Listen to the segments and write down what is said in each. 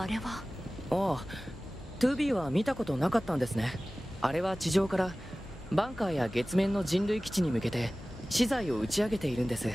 あれは？ああトゥービーは見たことなかったんですね。あれは地上からバンカーや月面の人類基地に向けて資材を打ち上げているんです。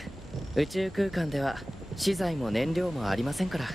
宇宙空間では資材も燃料もありませんから。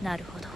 なるほど。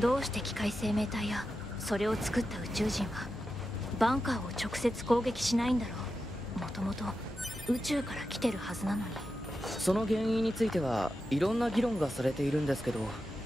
どうして機械生命体やそれを作った宇宙人はバンカーを直接攻撃しないんだろう。もともと宇宙から来てるはずなのに。その原因についてはいろんな議論がされているんですけど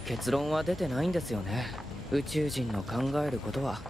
結論は出てないんですよね。宇宙人の考えることは。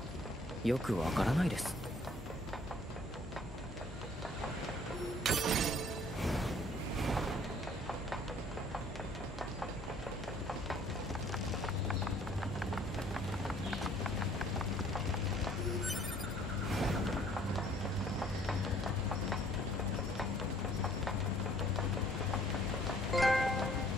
よくわからないです。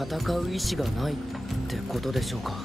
戦う意志がないってことでしょうか？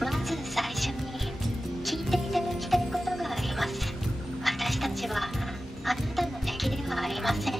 まず最初に聞いていただきたいことがあります。私たちはあなたの敵ではありません。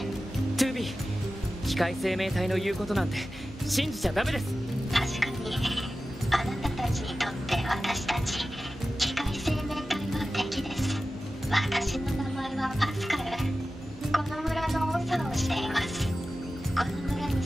トゥービー機械生命体の言うことなんて信じちゃダメです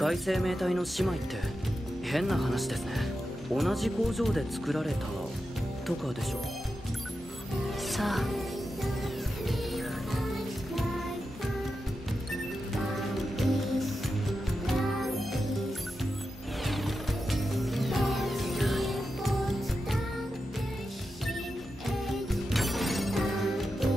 外生命体の姉妹って変な話ですね。同じ工場で作られたとかでしょ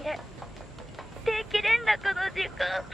へ。定期連絡の時間。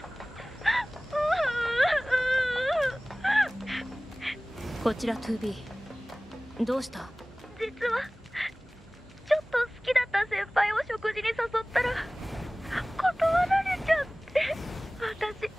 こちら 2B どうした？実はちょっと好きだった先輩を食事に誘ったら断られちゃって。私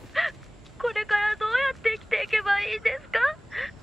これからどうやって生きていけばいいですか？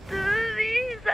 ズービーさ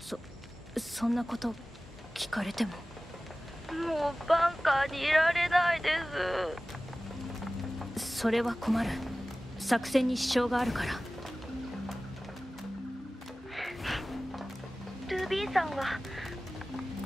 そそんなこと聞かれても。んもうバンカーにいられないです。それは困る。作戦に支障があるから。トゥービーさんは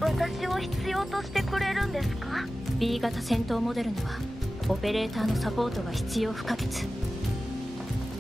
私を必要としてくれるんですか？B 型戦闘モデルにはオペレーターのサポートが必要不可欠。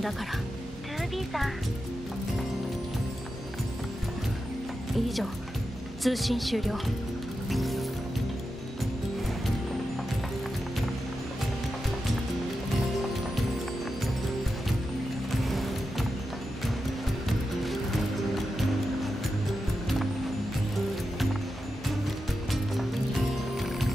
だから。トゥービーさん。以上。通信終了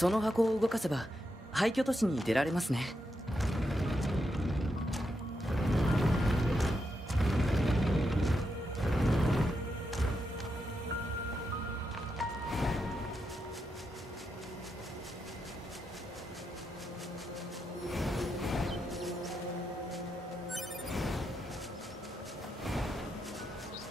その箱を動かせば廃墟都市に出られますね。